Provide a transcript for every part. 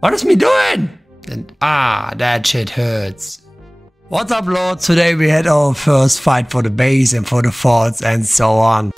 What is me doing? And ah, that shit hurts. What's up, lords, Today we had our first fight for the base and for the forts and so on.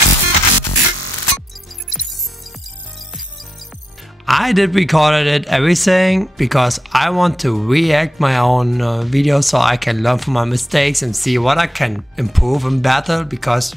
I did recorded it everything because I want to react my own uh, video so I can learn from my mistakes and see what I can improve in battle because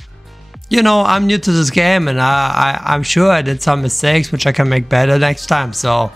you know I'm new to this game and I, I, I'm sure I did some mistakes which I can make better next time so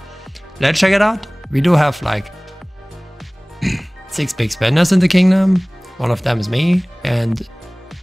let's check it out. We do have like six big spenders in the kingdom. One of them is me and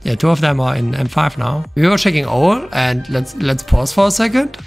yeah, two of them are in M5 now. We were checking all and let's let's pause for a second.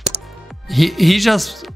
He he just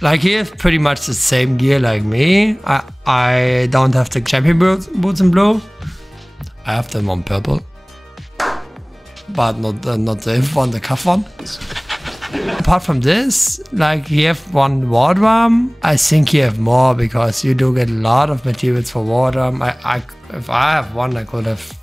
like he has pretty much the same gear like me. I I don't have the champion boots, boots in blue. I have them on purple, but not uh, not the one, the cuff one. Apart from this, like you have one war drum. I think you have more because you do get a lot of materials for war drum. I, I if I have one, I could have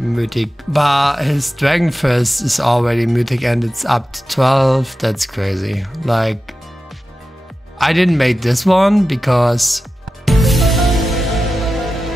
mythic. But his Dragon Fist is already mythic and it's up to 12. That's crazy. Like, I didn't make this one because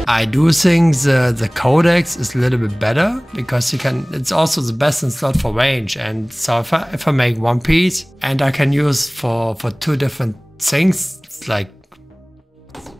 I do think the, the codex is a little bit better because you can, it's also the best in slot for range. And so if I, if I make one piece and I can use for, for two different things, it's like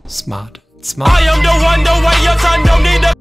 smart. Smart. I am the one, the way your son don't need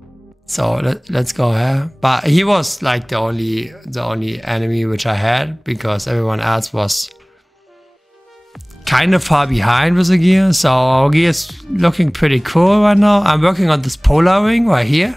so let, let's go here. But he was like the only the only enemy which I had because everyone else was kind of far behind with the gear. So our gear is looking pretty cool right now. I'm working on this polar ring right here.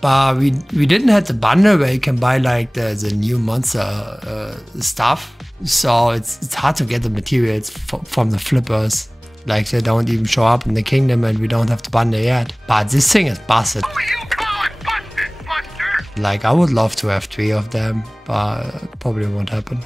But we we didn't have the bundle where you can buy like the, the new monster uh, stuff. So it's it's hard to get the materials from the flippers. Like they don't even show up in the kingdom and we don't have the bundle yet. But this thing is busted. Like I would love to have three of them, but probably won't happen.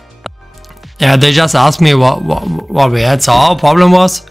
Yeah, they just asked me what what, what we had. So our problem was,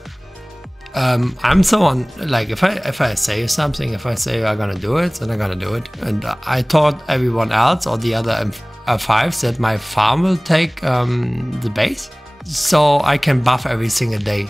um, I'm someone like if I if I say something, if I say I'm gonna do it, then I'm gonna do it. And I thought everyone else or the other F5s that my farm will take um, the base, so I can buff every single day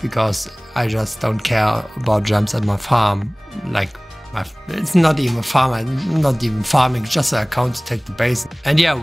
because I just don't care about gems at my farm. Like, my, it's not even farm, not even farming, just an account to take the base. And yeah,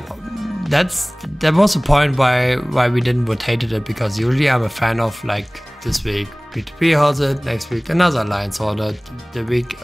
that's that was the point why why we didn't rotate it because usually I'm a fan of like this week P2P holds it, next week another line sorted, the week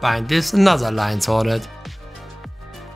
behind this another line sorted.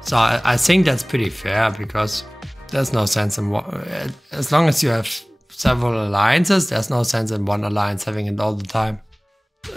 So I, I think that's pretty fair because there's no sense in what as long as you have several alliances, there's no sense in one alliance having it all the time.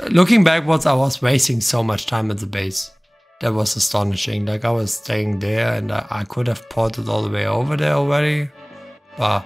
Looking backwards, I was wasting so much time at the base. That was astonishing. Like I was staying there and I, I could have ported all the way over there already. But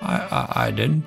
I, I, I didn't.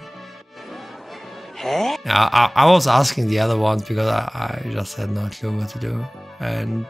Huh? Yeah, I, I was asking the other ones because I, I just had no clue what to do. And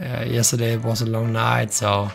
uh, yesterday was a long night, so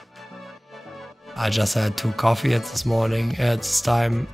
I just had two coffee at this morning at this time.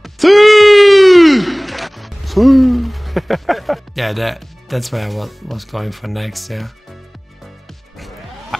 yeah, that that's where I was, was going for next, yeah.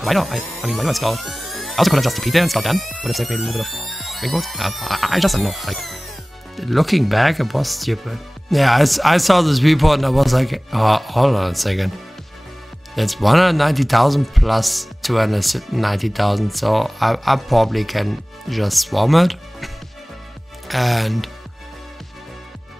Why not? I, I mean, why I scout? I also could have just there and scout then. Would have saved me a little bit of ring Uh, I, I just don't know. Like, looking back, it was stupid. Yeah, I, I saw this report and I was like, oh, hold on a second. That's 190,000 plus 290,000. So I, I probably can just swarm it. And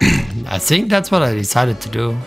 I think that's what I decided to do.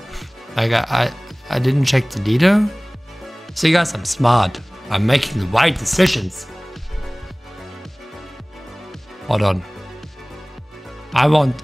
Like I, I, I didn't check the leader. See guys, I'm smart. I'm making the right decisions. Hold on. I want...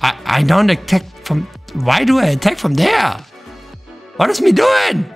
I, I don't attack from... Why do I attack from there? What is me doing?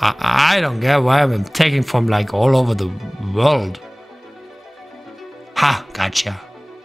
I, I don't get why I'm taking from like all over the world. Ha, gotcha.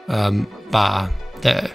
Um, but the,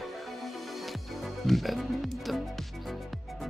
the,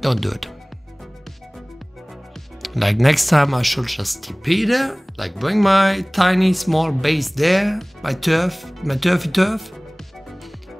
don't do it. Like next time I should just TP there, like bring my tiny small base there, my turf, my turfy turf,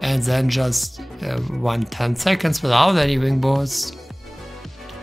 and then just uh, run 10 seconds without any wing boots.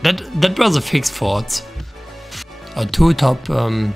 That, that was a fixed fort. or two top um,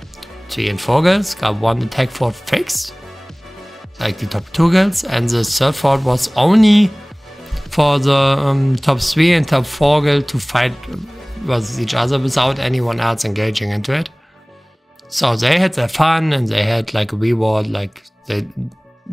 three and four girls, got one attack fort fixed, like the top two guilds, and the third fort was only for the um, top three and top four guild to fight versus each other without anyone else engaging into it. So they had their fun and they had like a reward, like they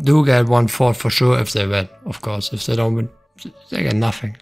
do get one fort for sure if they win, of course. If they don't win, they get nothing.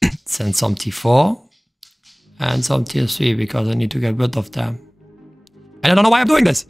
Send some T4 and some T3 because I need to get rid of them. And I don't know why I'm doing this.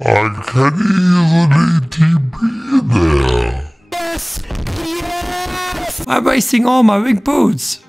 I can easily TP there. Yes! Yes! I'm wasting all my wing boots.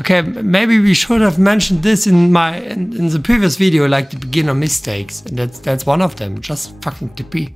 Okay, maybe we should have mentioned this in my in, in the previous video, like the beginner mistakes, and that's that's one of them. Just fucking TP.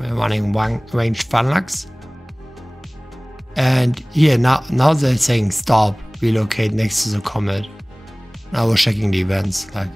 We're running one range Phalanx. And here now now they're saying stop, relocate next to the comet. Now we're checking the events. Like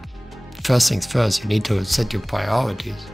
first things first, you need to set your priorities.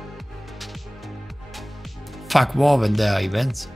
Fuck war when there are events.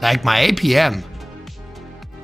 Like my APM.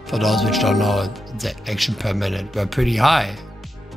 For those which don't know, the action per minute were pretty high,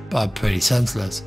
but pretty senseless.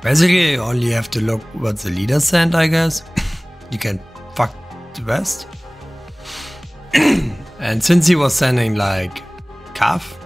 Basically, you only have to look what the leader sent, I guess. you can fuck the rest. and since he was sending like calf,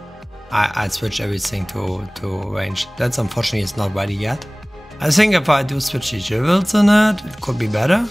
I, I switched everything to, to range. That's unfortunately it's not ready yet. I think if I do switch the jewels in it, it could be better.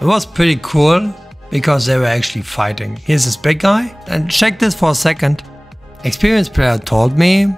It was pretty cool because they were actually fighting. Here's this big guy and check this for a second. Experienced player told me,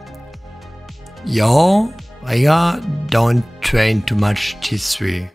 yo, Raya, uh, don't train too much T3.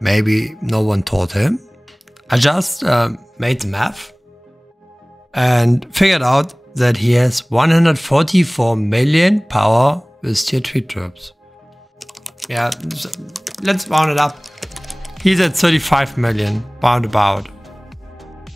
Maybe no one taught him. I just uh, made the math and figured out that he has 144 million power with tier 3 troops. Yeah, let's round it up. He's at 35 million, roundabout.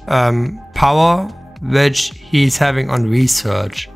Um, power, which he's having on research.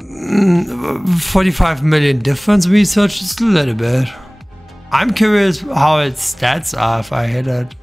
Mm, 45 million difference research is a little bit. I'm curious how its stats are if I hit it.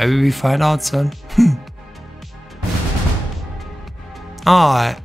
Maybe we find out soon. Hmm. Alright.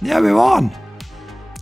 Yeah, we won.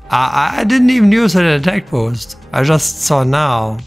I, I didn't even use an attack boost. I just saw now.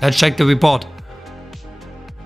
Let's check the report.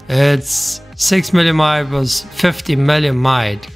It's 6 million might was 50 million might.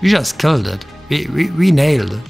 We just killed it. We, we, we nailed it.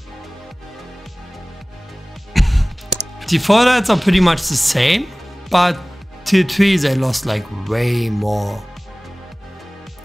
Defaults are pretty much the same, but tier 3 they lost like way more.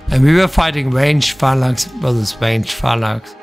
And we were fighting range phalanx versus range phalanx.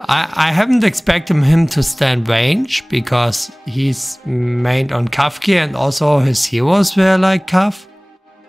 I, I haven't expected him to stand range because he's mained on Kafki and also his heroes were like Kaf.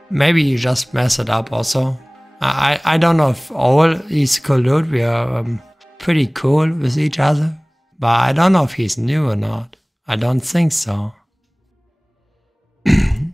Maybe you just mess it up also. I, I don't know if all he's collude, we are um, pretty cool with each other. But I don't know if he's new or not. I don't think so.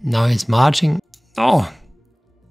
Now he's marching. Oh,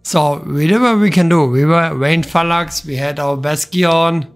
so we did what we can do. We were range Phalanx, we had our best gear on.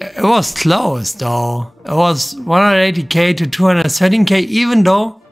It was close though. It was 180k to 213k even though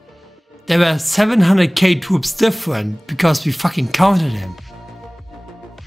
there were 700k troops different because we fucking counted him.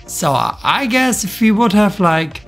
So I guess if we would have like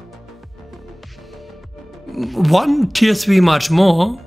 one tier 3 much more,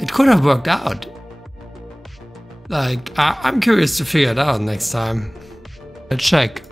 it could have worked out. Like, I am curious to figure it out next time. Let's check.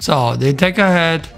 So, the attacker had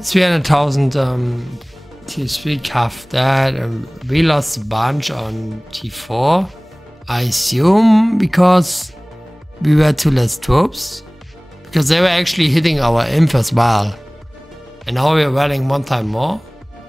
300,000 um, T3 calf that, and we lost a bunch on T4. I assume because we were too less troops. Because they were actually hitting our imp as well. And now we're running one time more.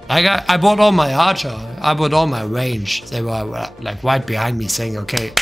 I, I bought all my archer. I bought all my range. They were like right behind me saying, okay,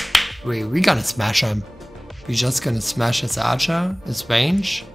we, we gonna smash him. We just gonna smash his archer, his range.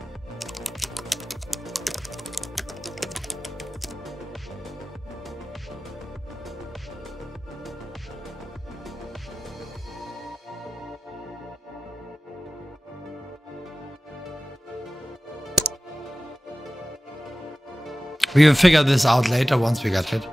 We will figure this out later once we get hit.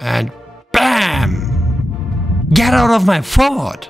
And BAM! Get out of my fort!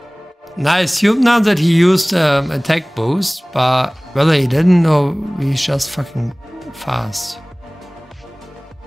And I assume now that he used um, attack boost, but whether he didn't or he's just fucking fast.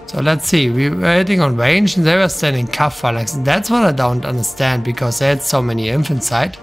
So let's see, we were hitting on range and they were standing cuff phalanx. That's what I don't understand because they had so many imp inside.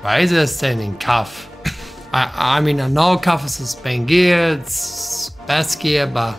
Why is they standing cuff? I, I mean, I know cuff is his main gear, it's best gear, but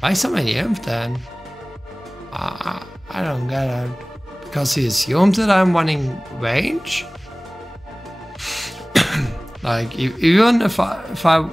why so many imp then? I, I don't get it. Because he assumes that I'm wanting range? like, even if I, if I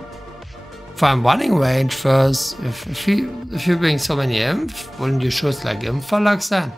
if I'm running range first, if, if you if you bring so many imp, wouldn't you choose like imp phalanx then?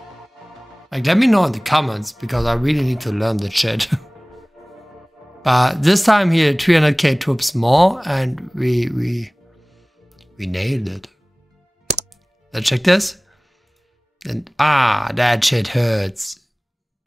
Like let me know in the comments because I really need to learn the shit. but uh, this time he had 300k troops more and we we we nailed it. Let's check this. And ah, that shit hurts.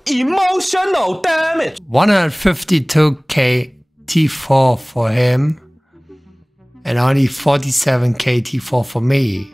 Emotional damage. 152k T4 for him and only 47k T4 for me.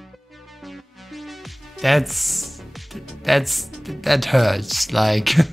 That's that's that hurts like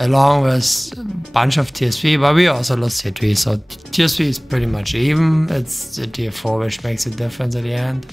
along with a bunch of 3 but we also lost 3 so tier 3 is pretty much even. It's the tier 4 which makes a difference at the end.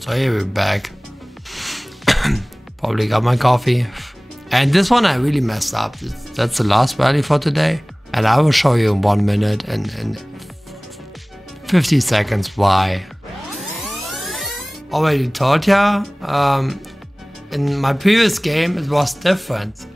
So here we're back. Probably got my coffee. And this one I really messed up. That's the last rally for today. And I will show you in one minute and, and 50 seconds why. Already told ya, um, in my previous game it was different.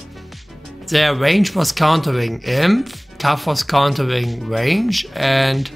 Their range was countering imp, Cuff was countering range, and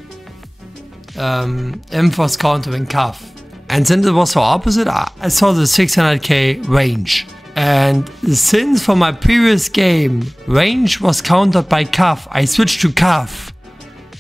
um, imp was countering Cuff. And since it was so opposite, I, saw the 600k range. And since for my previous game, range was countered by Cuff, I switched to Cuff.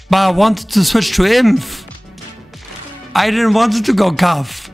But I wanted to switch to Imp. I didn't want to go Cuff.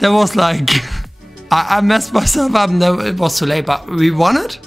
That was like, I, I messed myself up, no, it was too late, but we won it.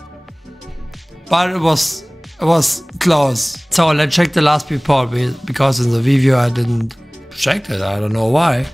But it was, it was close. So let's check the last report because in the video I didn't check it, I don't know why.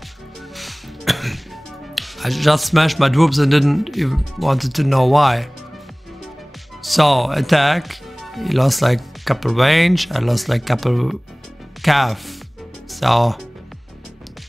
I just smashed my troops and didn't even wanted to know why. So attack, he lost like couple range, I lost like couple calf. So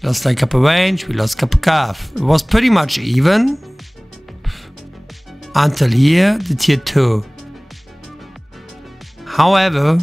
lost like a couple range, we lost couple calf. It was pretty much even until here, the tier 2. However,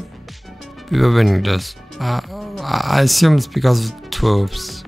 we were winning this. Uh, I assume it's because of troops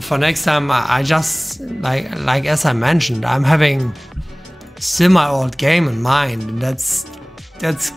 for next time, I just like like as I mentioned, I'm having still my old game in mind, and that's that's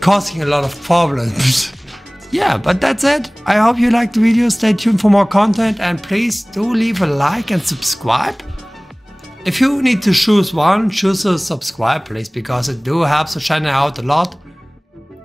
causing a lot of problems. yeah, but that's it. I hope you liked the video. Stay tuned for more content, and please do leave a like and subscribe. If you need to choose one, choose a subscribe, please, because it do helps the channel out a lot.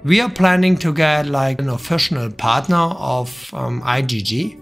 We are planning to get like an official partner of um, IGG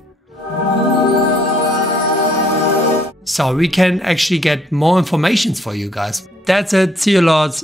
so we can actually get more information for you guys. That's it. See you lots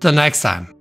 the next time.